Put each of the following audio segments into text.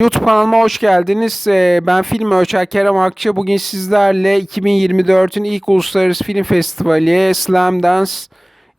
YouTube kanalıma hoş geldiniz. Ee, Ben film ölçer Kerem Akça. Bugün sizlerle 2024'ün ilk Uluslararası Film Festivali Slam Dance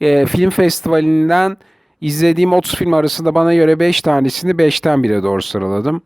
e, Film Festivali'nden izlediğim 30 film arasında bana göre 5 tanesini 5'ten 1'e doğru sıraladım.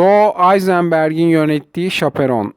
Joe Eisenberg'in yönettiği Chaperon.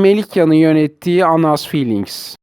Melikya'nın yönettiği Anna's Feelings.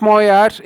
Moyer,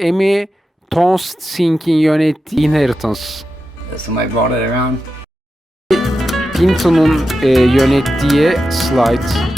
Amy Tonsink'in yönettiği Inheritance. Somebody brought it around. Pinto'nun e, yönettiği Slide.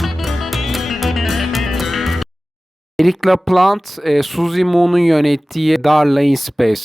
Eric LaPlante, e, Suzy Moon'un yönettiği Darla in Space.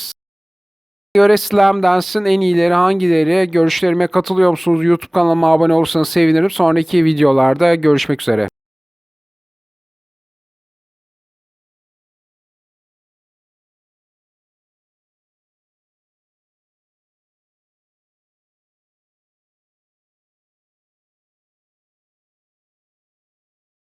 göre Slam Dance'ın en iyileri hangileri? Görüşlerime katılıyor musunuz? YouTube kanalıma abone olursanız sevinirim. Sonraki videolarda görüşmek üzere.